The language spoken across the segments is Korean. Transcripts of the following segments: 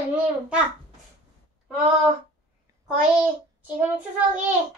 은입니다. 어, 거의 지금 추석이,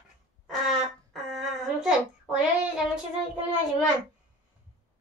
아, 아, 아무튼, 월요일 되면 추석이 끝나지만,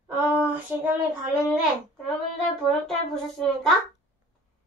어, 지금이 밤인데, 여러분들 보름달 보셨습니까?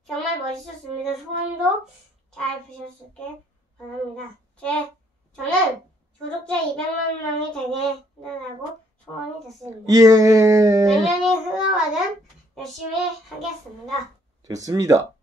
정말 멋있었습니다. 소원도 잘 보셨을게 바랍니다. 제, 저는 구독자 200만 명이 되게 된다고 소원이 됐습니다. 몇 예. 년이 흘러가든 열심히 하겠습니다. 좋습니다.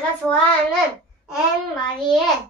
제가 좋아하는 앤 마리의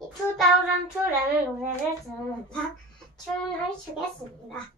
2002라는 노래를 들으면서 춤을 추겠습니다.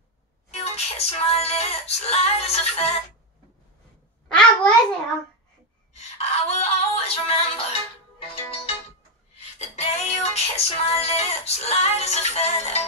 Kiss. 아, 뭐 하세요? I will always remember the day you kissed my lips, light as a feather.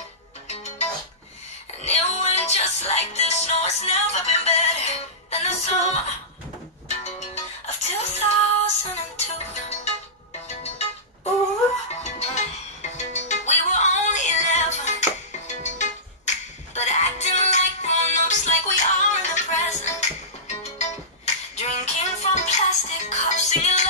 And it went just like this. No, it's never been better than the summer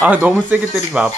아, 너무 세게 때리면 아파.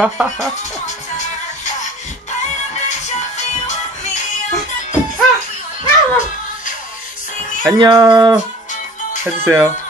안녕. 해주세요.